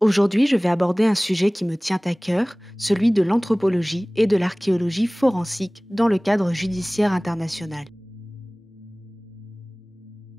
Aujourd'hui, je vais aborder un sujet qui me tient à cœur, celui de l'anthropologie et de l'archéologie forensique dans le cadre judiciaire international.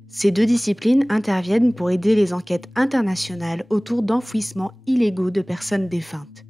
Ces deux disciplines interviennent pour aider les enquêtes internationales autour d'enfouissements illégaux de personnes défuntes.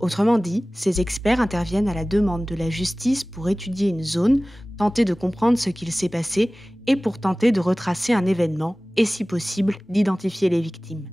Autrement dit, ces experts interviennent à la demande de la justice pour étudier une zone, tenter de comprendre ce qu'il s'est passé et pour tenter de retracer un événement et, si possible, d'identifier les victimes.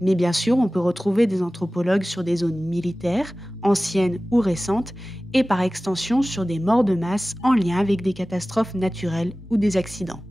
Mais bien sûr, on peut retrouver des anthropologues sur des zones militaires, anciennes ou récentes, et par extension sur des morts de masse en lien avec des catastrophes naturelles ou des accidents.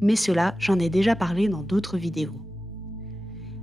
Mais cela, j'en ai déjà parlé dans d'autres vidéos.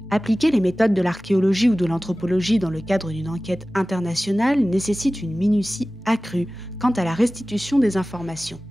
Appliquer les méthodes de l'archéologie ou de l'anthropologie dans le cadre d'une enquête internationale nécessite une minutie accrue quant à la restitution des informations.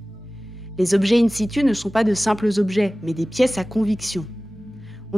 Les objets in situ ne sont pas de simples objets, mais des pièces à conviction.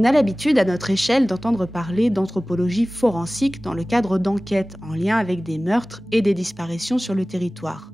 On a l'habitude à notre échelle d'entendre parler d'anthropologie forensique dans le cadre d'enquêtes en lien avec des meurtres et des disparitions sur le territoire.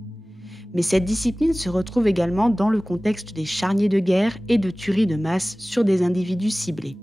Mais cette discipline se retrouve également dans le contexte des charniers de guerre et de tueries de masse sur des individus ciblés.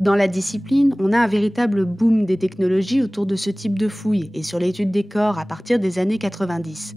Dans la discipline, on a un véritable boom des technologies autour de ce type de fouilles et sur l'étude des corps à partir des années 90.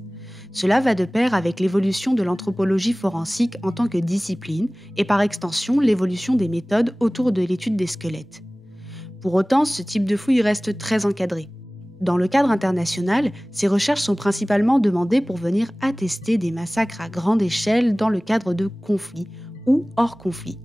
Cela va de pair avec l'évolution de l'anthropologie forensique en tant que discipline et par extension l'évolution des méthodes autour de l'étude des squelettes. Pour autant, ce type de fouille reste très encadré. Dans le cadre international, ces recherches sont principalement demandées pour venir attester des massacres à grande échelle dans le cadre de conflits ou hors conflit.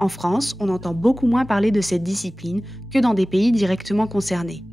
En France, on entend beaucoup moins parler de cette discipline que dans des pays directement concernés.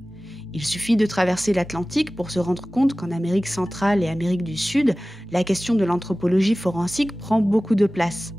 Il suffit de traverser l'Atlantique pour se rendre compte qu'en Amérique centrale et Amérique du Sud, la question de l'anthropologie forensique prend beaucoup de place.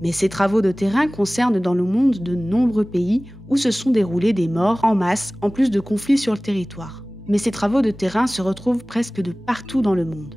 Mais ces travaux de terrain concernent dans le monde de nombreux pays où se sont déroulés des morts en masse en plus de conflits sur le territoire. Mais ces travaux de terrain se retrouvent presque de partout dans le monde.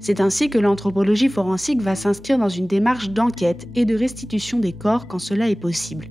C'est ainsi que l'anthropologie forensique va s'inscrire dans une démarche d'enquête et de restitution des corps quand cela est possible.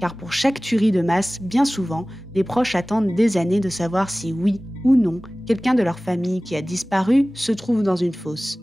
Car pour chaque tuerie de masse, bien souvent, des proches attendent des années de savoir si oui ou non quelqu'un de leur famille qui a disparu se trouve dans une fosse.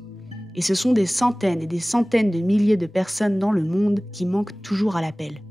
Et ce sont des centaines et des centaines de milliers de personnes dans le monde qui manquent toujours à l'appel.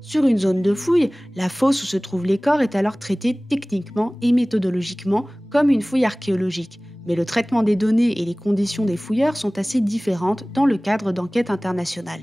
Sur une zone de fouille, la fosse où se trouvent les corps est alors traitée techniquement et méthodologiquement comme une fouille archéologique, mais le traitement des données et les conditions des fouilleurs sont assez différentes dans le cadre d'enquêtes internationales.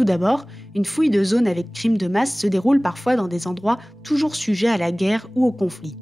Tout d'abord, une fouille de zone avec crime de masse se déroule parfois dans des endroits toujours sujets à la guerre ou au conflit.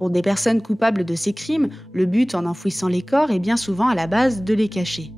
Pour des personnes coupables de ces crimes, le but en enfouissant les corps est bien souvent à la base de les cacher.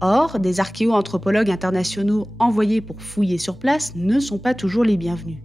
Or, des archéo-anthropologues internationaux envoyés pour fouiller sur place ne sont pas toujours les bienvenus.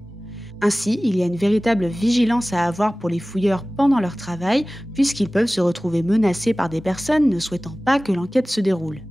Ainsi, il y a une véritable vigilance à avoir pour les fouilleurs pendant leur travail, puisqu'ils peuvent se retrouver menacés par des personnes ne souhaitant pas que l'enquête se déroule.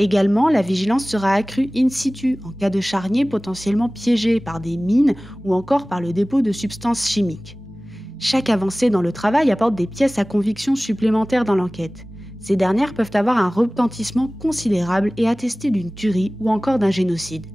Également, la vigilance sera accrue in situ en cas de charnier potentiellement piégé par des mines ou encore par le dépôt de substances chimiques. Chaque avancée dans le travail apporte des pièces à conviction supplémentaires dans l'enquête. Ces dernières peuvent avoir un retentissement considérable et attester d'une tuerie ou encore d'un génocide.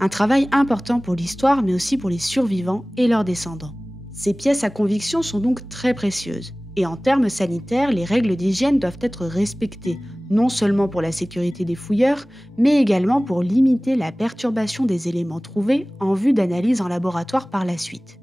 Un travail important pour l'histoire, mais aussi pour les survivants et leurs descendants. Ces pièces à conviction sont donc très précieuses. Et en termes sanitaires, les règles d'hygiène doivent être respectées, non seulement pour la sécurité des fouilleurs, mais également pour limiter la perturbation des éléments trouvés en vue d'analyse en laboratoire par la suite.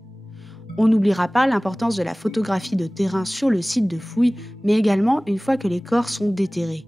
On n'oubliera pas l'importance de la photographie de terrain sur le site de fouille, mais également une fois que les corps sont déterrés.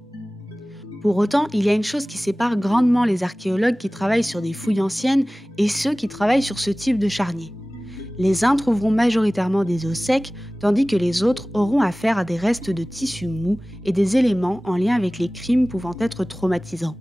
Pour autant, il y a une chose qui sépare grandement les archéologues qui travaillent sur des fouilles anciennes et ceux qui travaillent sur ce type de charnier. Les uns trouveront majoritairement des os secs, tandis que les autres auront affaire à des restes de tissus mous et des éléments en lien avec les crimes pouvant être traumatisants.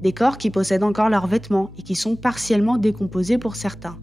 Des corps qui possèdent encore leurs vêtements et qui sont partiellement décomposés pour certains.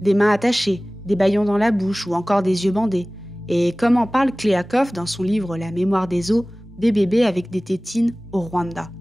Des mains attachées, des baillons dans la bouche ou encore des yeux bandés. Et comme en parle Kleakov dans son livre La mémoire des os, des bébés avec des tétines au Rwanda.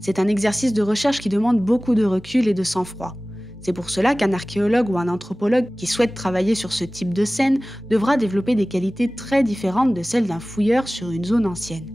C'est un exercice de recherche qui demande beaucoup de recul et de sang-froid. C'est pour cela qu'un archéologue ou un anthropologue qui souhaite travailler sur ce type de scène devra développer des qualités très différentes de celles d'un fouilleur sur une zone ancienne.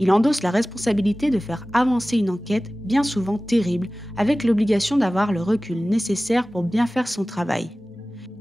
Il endosse la responsabilité de faire avancer une enquête bien souvent terrible, avec l'obligation d'avoir le recul nécessaire pour bien faire son travail.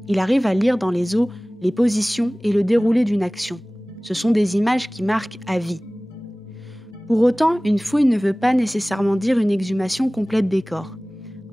Il arrive à lire dans les eaux les positions et le déroulé d'une action. Ce sont des images qui marquent à vie. Pour autant, une fouille ne veut pas nécessairement dire une exhumation complète des corps.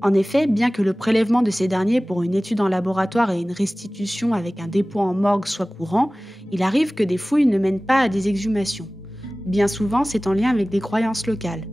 En effet, bien que le prélèvement de ces derniers pour une étude en laboratoire et une restitution avec un dépôt en morgue soit courant, il arrive que des fouilles ne mènent pas à des exhumations. Bien souvent, c'est en lien avec des croyances locales.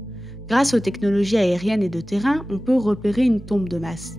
Grâce aux technologies aériennes et de terrain, on peut repérer une tombe de masse.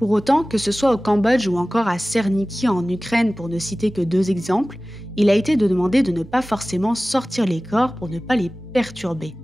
Pour autant, que ce soit au Cambodge ou encore à Cerniki en Ukraine, pour ne citer que deux exemples, il a été demandé de ne pas forcément sortir les corps pour ne pas les perturber.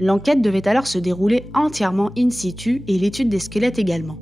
L'enquête devait alors se dérouler entièrement in situ et l'étude des squelettes également.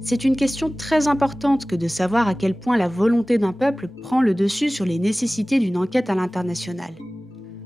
C'est une question très importante que de savoir à quel point la volonté d'un peuple prend le dessus sur les nécessités d'une enquête à l'international.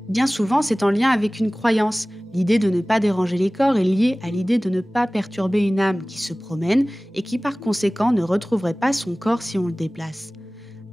Bien souvent, c'est en lien avec une croyance. L'idée de ne pas déranger les corps est liée à l'idée de ne pas perturber une âme qui se promène et qui par conséquent ne retrouverait pas son corps si on le déplace.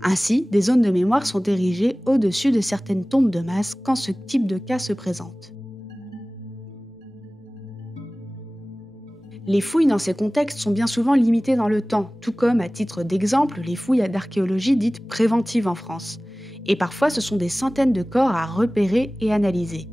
Ainsi, des zones de mémoire sont érigées au-dessus de certaines tombes de masse quand ce type de cas se présente. Les fouilles dans ces contextes sont bien souvent limitées dans le temps, tout comme, à titre d'exemple, les fouilles d'archéologie dites préventives en France et parfois ce sont des centaines de corps à repérer et analyser.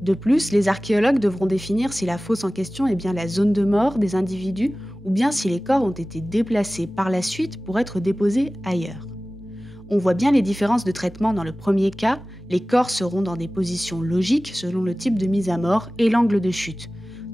De plus, les archéologues devront définir si la fosse en question est bien la zone de mort des individus ou bien si les corps ont été déplacés par la suite pour être déposés ailleurs. On voit bien les différences de traitement dans le premier cas, les corps seront dans des positions logiques selon le type de mise à mort et l'angle de chute,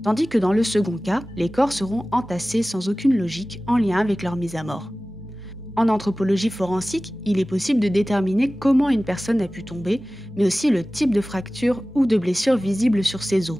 tandis que dans le second cas, les corps seront entassés sans aucune logique en lien avec leur mise à mort. En anthropologie forensique, il est possible de déterminer comment une personne a pu tomber, mais aussi le type de fracture ou de blessure visible sur ses os.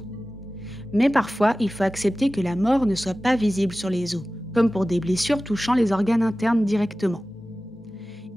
Mais parfois, il faut accepter que la mort ne soit pas visible sur les os, comme pour des blessures touchant les organes internes directement.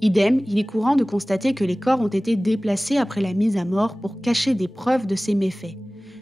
Idem, il est courant de constater que les corps ont été déplacés après la mise à mort pour cacher des preuves de ces méfaits,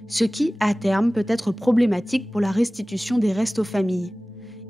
ce qui, à terme, peut être problématique pour la restitution des restes aux familles.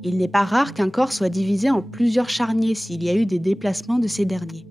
Il n'est pas rare qu'un corps soit divisé en plusieurs charniers s'il y a eu des déplacements de ces derniers.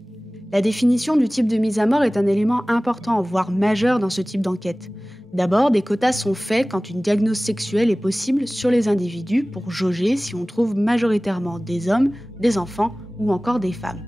La définition du type de mise à mort est un élément important, voire majeur dans ce type d'enquête. D'abord, des quotas sont faits quand une diagnose sexuelle est possible sur les individus pour jauger si on trouve majoritairement des hommes, des enfants ou encore des femmes.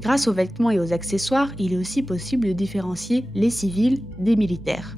Grâce aux vêtements et aux accessoires, il est aussi possible de différencier les civils des militaires.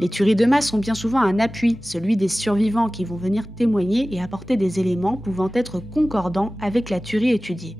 Les tueries de masse sont bien souvent un appui, celui des survivants qui vont venir témoigner et apporter des éléments pouvant être concordants avec la tuerie étudiée.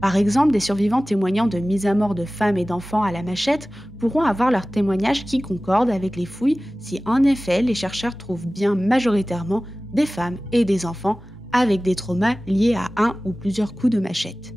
Par exemple, des survivants témoignant de mise à mort de femmes et d'enfants à la machette pourront avoir leur témoignage qui concorde avec les fouilles si en effet les chercheurs trouvent bien majoritairement des femmes et des enfants avec des traumas liés à un ou plusieurs coups de machette.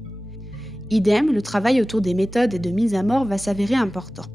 Idem, le travail autour des méthodes de mise à mort va s'avérer important.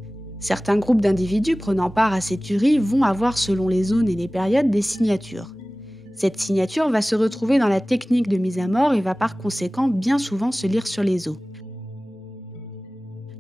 Certains groupes d'individus prenant part à ces tueries vont avoir selon les zones et les périodes des signatures. Cette signature va se retrouver dans la technique de mise à mort et va par conséquent bien souvent se lire sur les os.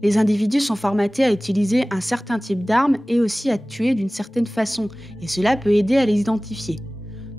Les individus sont formatés à utiliser un certain type d'armes et aussi à tuer d'une certaine façon, et cela peut aider à les identifier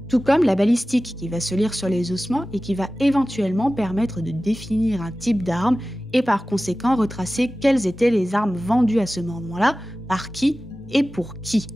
tout comme la balistique qui va se lire sur les ossements et qui va éventuellement permettre de définir un type d'arme et par conséquent retracer quelles étaient les armes vendues à ce moment-là, par qui et pour qui.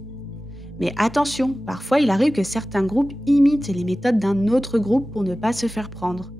Mais attention, parfois il arrive que certains groupes imitent les méthodes d'un autre groupe pour ne pas se faire prendre.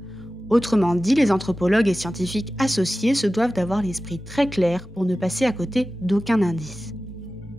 Autrement dit, les anthropologues et scientifiques associés se doivent d'avoir l'esprit très clair pour ne passer à côté d'aucun indice.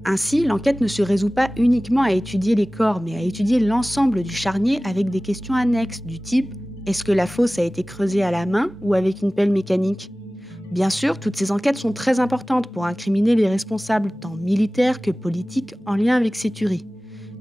Ainsi, l'enquête ne se résout pas uniquement à étudier les corps, mais à étudier l'ensemble du charnier avec des questions annexes du type est-ce que la fosse a été creusée à la main ou avec une pelle mécanique? Bien sûr, toutes ces enquêtes sont très importantes pour incriminer les responsables, tant militaires que politiques, en lien avec ces tueries.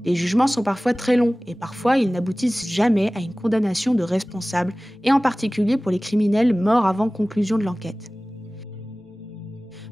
Les jugements sont parfois très longs et parfois ils n'aboutissent jamais à une condamnation de responsable, et en particulier pour les criminels morts avant conclusion de l'enquête.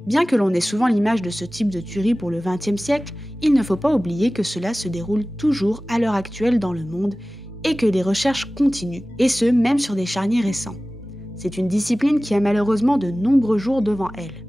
Bien que l'on ait souvent l'image de ce type de tuerie pour le XXe siècle, il ne faut pas oublier que cela se déroule toujours à l'heure actuelle dans le monde et que les recherches continuent, et ce même sur des charniers récents. C'est une discipline qui a malheureusement de nombreux jours devant elle.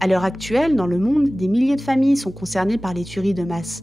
À l'heure actuelle, dans le monde, des milliers de familles sont concernées par les tueries de masse.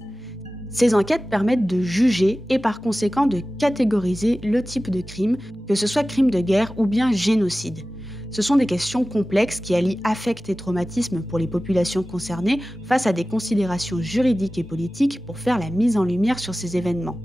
Ces enquêtes permettent de juger et par conséquent de catégoriser le type de crime, que ce soit crime de guerre ou bien génocide. Ce sont des questions complexes qui allient affect et traumatisme pour les populations concernées face à des considérations juridiques et politiques pour faire la mise en lumière sur ces événements.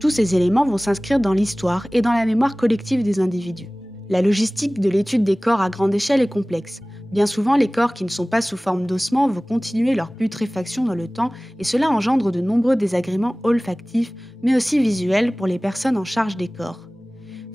Tous ces éléments vont s'inscrire dans l'histoire et dans la mémoire collective des individus. La logistique de l'étude des corps à grande échelle est complexe. Bien souvent, les corps qui ne sont pas sous forme d'ossements vont continuer leur putréfaction dans le temps et cela engendre de nombreux désagréments olfactifs, mais aussi visuels pour les personnes en charge des corps.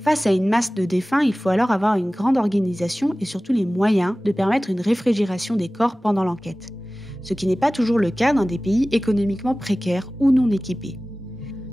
Face à une masse de défunts, il faut alors avoir une grande organisation et surtout les moyens de permettre une réfrigération des corps pendant l'enquête, ce qui n'est pas toujours le cas dans des pays économiquement précaires ou non équipés.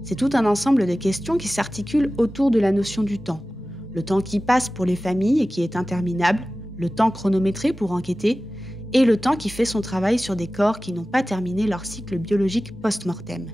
C'est tout un ensemble de questions qui s'articulent autour de la notion du temps. Le temps qui passe pour les familles et qui est interminable, le temps chronométré pour enquêter, et le temps qui fait son travail sur des corps qui n'ont pas terminé leur cycle biologique post-mortem.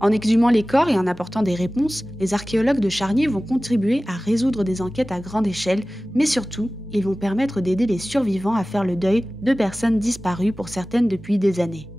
En exhumant les corps et en apportant des réponses, les archéologues de Charnier vont contribuer à résoudre des enquêtes à grande échelle, mais surtout, ils vont permettre d'aider les survivants à faire le deuil de personnes disparues pour certaines depuis des années.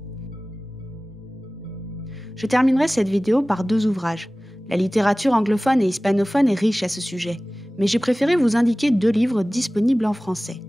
Je terminerai cette vidéo par deux ouvrages. La littérature anglophone et hispanophone est riche à ce sujet, mais j'ai préféré vous indiquer deux livres disponibles en français.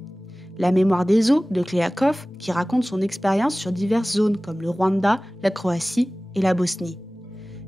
La mémoire des eaux de Kleakov, qui raconte son expérience sur diverses zones comme le Rwanda, la Croatie et la Bosnie.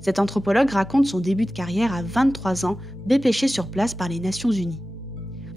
Cet anthropologue raconte son début de carrière à 23 ans, dépêché sur place par les Nations Unies.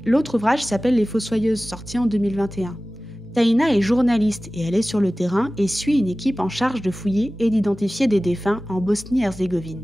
L'autre ouvrage s'appelle Les Fossoyeuses, sorti en 2021. Taïna est journaliste et elle est sur le terrain et suit une équipe en charge de fouiller et d'identifier des défunts en Bosnie-Herzégovine.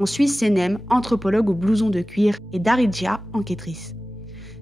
On suit Senem, anthropologue au blouson de cuir, et Daridja, enquêtrice.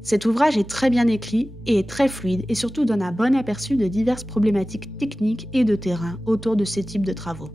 Cet ouvrage est très bien écrit et est très fluide et surtout donne un bon aperçu de diverses problématiques techniques et de terrain autour de ce type de travaux.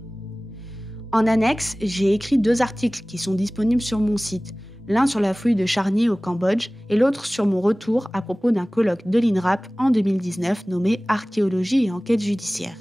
En annexe, j'ai écrit deux articles qui sont disponibles sur mon site, l'un sur la fouille de Charnier au Cambodge et l'autre sur mon retour à propos d'un colloque de l'INRAP en 2019 nommé Archéologie et enquête judiciaire.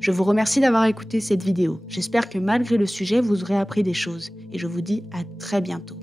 Je vous remercie d'avoir écouté cette vidéo. J'espère que malgré le sujet, vous aurez appris des choses et je vous dis à très bientôt.